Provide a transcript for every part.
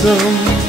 съм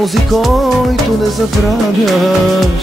Онзи, който не забравяш.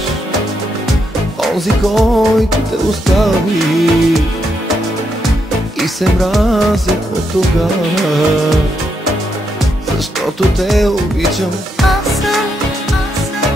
Онзи, който те остави И се мразят от тогава. Защото те обичам. Аз съм, аз съм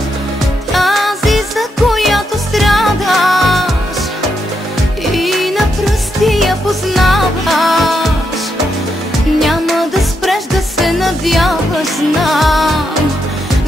тази, за която страдаш. И на пръсти я познаваш надяваш, знам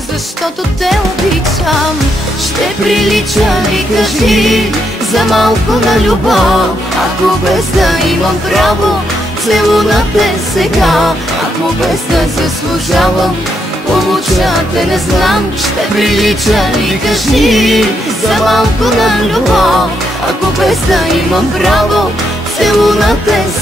Защото те обичам. Ще прилича ли, кажи За малко на любов? Ако без да имам право Целуна те сега. Ако без да заслужавам Получате не знам, ще прилича ли кажи За малко на любов? Ако без да имам право Целуна те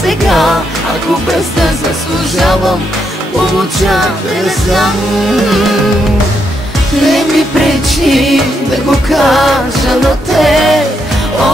сега. Ако без да заслужавам Получате не знам. Не ми пречи да го кажа на те.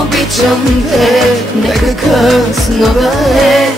Обичам те, нека късно да е.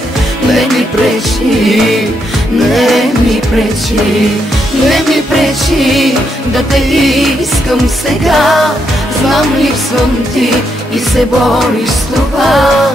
Не ми пречи, не ми пречи Не ми пречи да те искам сега. Знам липсвам ти и се бориш с това.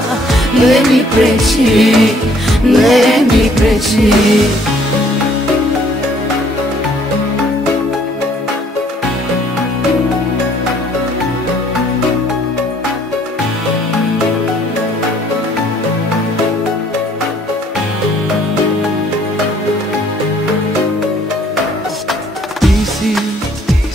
Не ми пречи, не ми пречи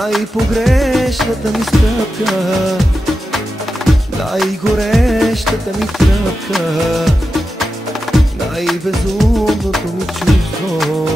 най-погрешната ми стъпка. Най-горещата ми тръпка. Най-безумното ми чувство.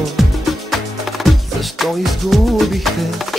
Защо изгубихте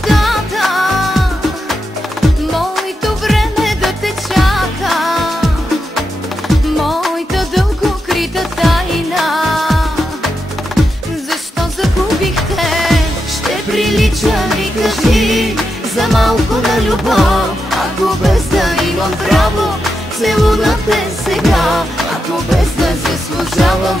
прилича ли кажи За малко на любов. Ако без да имам право Целунате сега. Ако без да заслужавам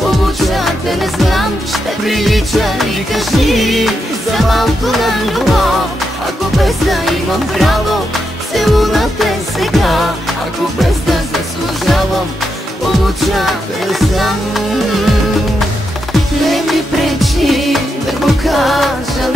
Получате не знам Ще прилича. Ли кажи За малко на любов. Ако без да имам право Целунате сега. Ако без да заслужавам Получате не знам. Не ми пречи да го кажа те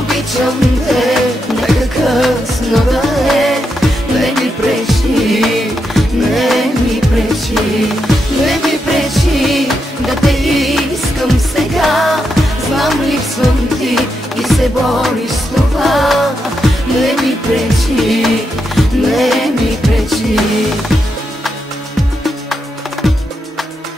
Обичам те, нека късно да е